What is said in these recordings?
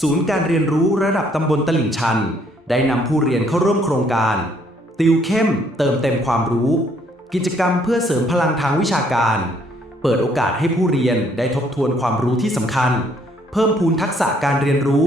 ศูนย์การเรียนรู้ระดับตำบลตลิ่งชัน ได้นำผู้เรียนเข้าร่วมโครงการ ติวเข้มเติมเต็มความรู้ กิจกรรมเพื่อเสริมพลังทางวิชาการ เปิดโอกาสให้ผู้เรียนได้ทบทวนความรู้ที่สำคัญ เพิ่มพูนทักษะการเรียนรู้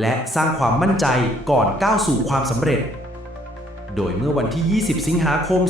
และสร้างความมั่นใจก่อนก้าวสู่ความสำเร็จ โดยเมื่อวันที่ 20 สิงหาคม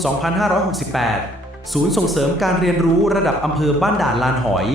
2568 ศูนย์ส่งเสริมการเรียนรู้ระดับอำเภอบ้านด่านลานหอย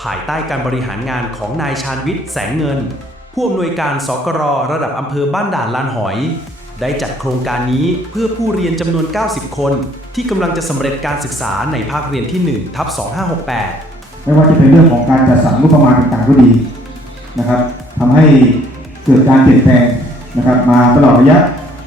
ภายใต้การบริหารงานของนายชาญวิทย์แสงเงิน ผู้อำนวยการสกรระดับอำเภอบ้านด่านลานหอย ได้จัดโครงการนี้เพื่อผู้เรียนจำนวน 90 คน ที่กำลังจะสำเร็จการศึกษาในภาคเรียนที่1ทับ2568 ไม่ว่าจะเป็นเรื่องของการจัดสรรงบประมาณต่างๆก็ดีนะครับทำให้เกิดการเปลี่ยนแปลงนะครับมาตลอดระยะ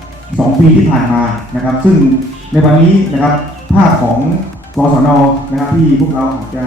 2 ปีที่ผ่านมานะครับ ซึ่งในวันนี้นะครับภาพของกศนนะครับที่พวกเราอาจจะ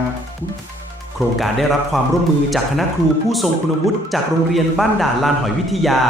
โครงการได้รับความร่วมมือจากคณะครูผู้ทรงคุณวุฒิจากโรงเรียนบ้านด่านลานหอยวิทยา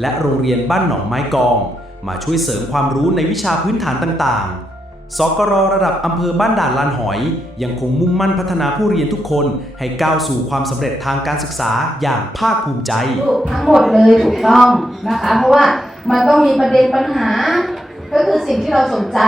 และโรงเรียนบ้านหนองไม้กอง มาช่วยเสริมความรู้ในวิชาพื้นฐานต่างๆ สกรระดับอำเภอบ้านด่านลานหอย ยังคงมุ่งมั่นพัฒนาผู้เรียนทุกคนให้ก้าวสู่ความสำเร็จทางการศึกษาอย่างภาคภูมิใจ ทั้งหมดเลยถูกต้องนะคะ เพราะว่ามันต้องมีประเด็นปัญหา ก็คือสิ่งที่เราสนใจ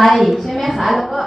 ใช่ไหมคะแล้วก็